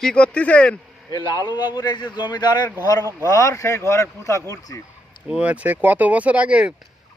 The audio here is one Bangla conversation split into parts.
কি করতেছেন? এই লালু বাবুর এই যে জমিদারের ঘর ঘর সেই ঘরের পুতা ঘুরছি ও আচ্ছা কত বছর আগে?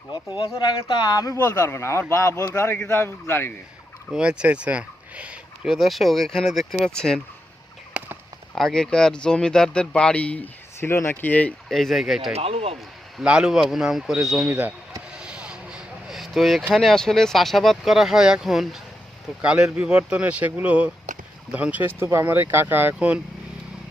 কত বছর আগে তা আমি বলতে পারব না আমার বাপ বলতে পারে কিন্তু আমি জানি না। ও আচ্ছা আচ্ছা। প্রিয় দর্শক এখানে দেখতে পাচ্ছেন আগেকার জমিদারদের বাড়ি ছিল নাকি এই এই জায়গাটায়? লালু বাবু লালু বাবু নাম করে জমিদার। তো এখানে আসলে চাষাবাদ করা হয় এখন তো কালের বিবর্তনে সেগুলো ধ্বংসস্তূপ আমার এই কাকা এখন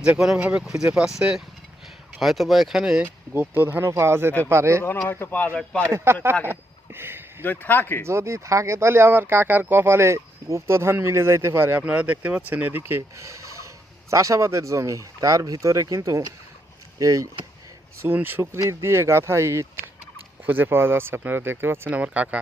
যে কোনোভাবে খুঁজে পাচ্ছে হয়তো বা এখানে গুপ্তধানও পাওয়া যেতে পারে। যদি থাকে। তাহলে আমার কাকার কপালে গুপ্তধন মিলে যাইতে পারে। আপনারা দেখতে পাচ্ছেন এদিকে চাষাবাদের জমি। তার ভিতরে কিন্তু এই চুন শুকরির দিয়ে গাঁথা ইট খুঁজে পাওয়া যাচ্ছে। আপনারা দেখতে পাচ্ছেন আমার কাকা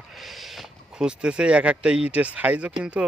খুঁজতেছে এক একটা ইটের সাইজও কিন্তু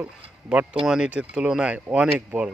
বর্তমান ইটের তুলনায় অনেক বড়।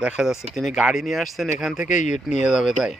দেখা যাচ্ছে তিনি গাড়ি নিয়ে আসছেন এখান থেকে ইট নিয়ে যাবে তাই?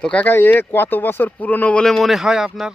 তো কাকা এ কত বছর পুরনো বলে মনে হয় আপনার?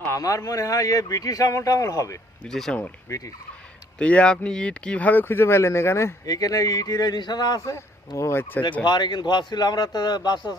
আমার মনে হয় এ ব্রিটিশ আমল টামল হবে। ব্রিটিশ আমল। ব্রিটিশ। তো ইয়ে আপনি ইট কীভাবে খুঁজে পেলেন এখানে? এখানে ইটের নিশানা আছে। ও আচ্ছা আচ্ছা। ঘর এখানে ঘর ছিল আমরা তো বাচ্চা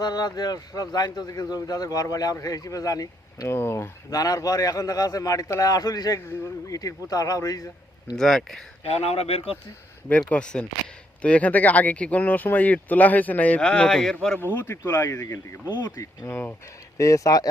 সব জানতো যে জমিদারের ঘর বাড়ি আমরা সেই হিসেবে জানি। ও। জানার পর এখন দেখা যাচ্ছে মাটির তলায় আসলে সেই ইটির পুতা সব রয়েছে। যাক। এখন আমরা বের করছি। বের করছেন। তো এখান থেকে আগে কি কোনো সময় ইট তোলা হয়েছে না হ্যাঁ? হ্যাঁ, এরপরে বহুত ইট তোলা গেছে এখান থেকে বহুত ইট। ও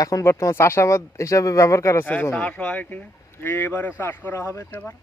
এখন বর্তমান চাষাবাদ হিসাবে ব্যবহার করা হচ্ছে হ্যাঁ, জমি? চাষ হয় কিনা? এবারে চাষ করা হবে তো এবার।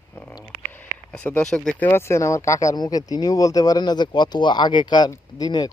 আচ্ছা দর্শক, দেখতে পাচ্ছেন, আমার কাকার মুখে তিনিও বলতে পারেন না যে কত আগেকার দিনের।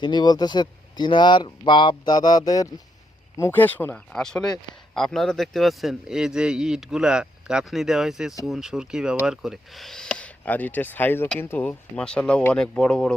তিনি বলতেছে, তিনার বাপ দাদাদের মুখে শোনা আসলে আপনারা দেখতে পাচ্ছেন, এই যে ইটগুলা গাঁথনি দেওয়া হয়েছে, চুন, সুরকি ব্যবহার করে। আর ইটের সাইজও কিন্তু মাসাল্লাহ অনেক বড় বড়।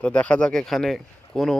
তো দেখা যাক এখানে কোনো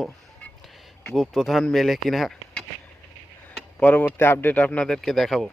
গুপ্তধান মেলে কিনা। পরবর্তী আপডেট আপনাদেরকে দেখাবো।